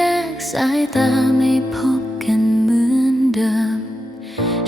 แยกสายตาไม่พบกันเหมือนเดิม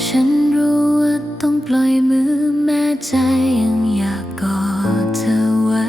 ฉันรู้ว่าต้องปล่อยมือแม้ใจยังอยากกอดเธอไว้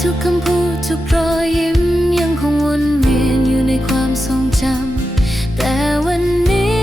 ทุกคำพูดทุกรอยยิ้มยังคงวนเวียนอยู่ในความทรงจำ แต่วันนี้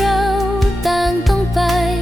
เราต่างต้องไป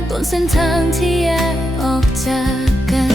บนเส้นทางที่แยกออกจากกัน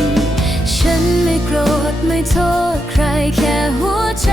ฉันไม่โกรธไม่โทษใครแค่หัวใจ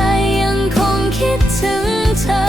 ดถึงเธอ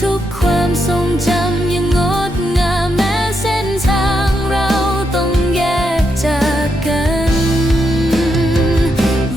ทุกความทรงจำยังงดงามแม้เส้นทางเราต้องแยกจากกัน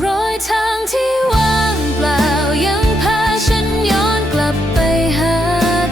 รอยทางที่ว่างเปล่ายังพาฉันย้อนกลับไปหา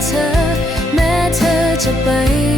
เธอ แม้เธอจะไป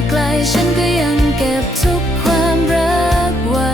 ไกลฉันก็ยังเก็บทุกความรักไว้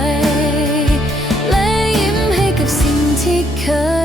และยิ้มให้กับสิ่งที่เคย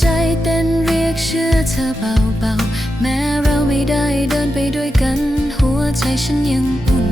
ใจเต้นเรียกชื่อเธอเบาๆ แม้เราไม่ได้เดินไปด้วยกัน หัวใจฉันยังอุ่น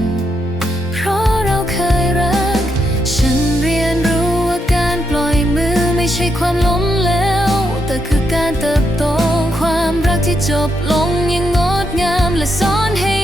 เพราะเราเคยรัก ฉันเรียนรู้ว่าการปล่อยมือไม่ใช่ความล้มเหลวแต่คือการเติบโต ความรักที่จบลงยังงดงามและสอนให้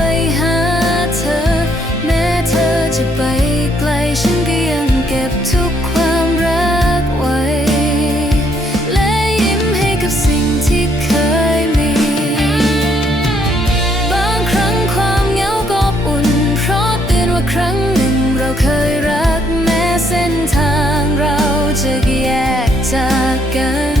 ทางเราจะแยกจากกัน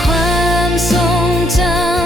ความทรงจ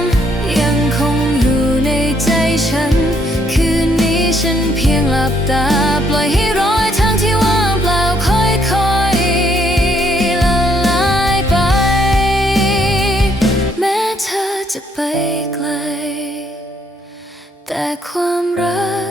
ำยังคงอยู่ในใจฉัน คืนนี้ฉันเพียงหลับตาปล่อยให้รอยทางที่ว่างเปล่าค่อยค่อยละลายไป แม้เธอจะไปไกล แต่ความรัก